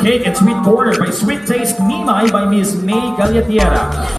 cake and sweet corner by Sweet Taste Mimai by Miss May Galletiera.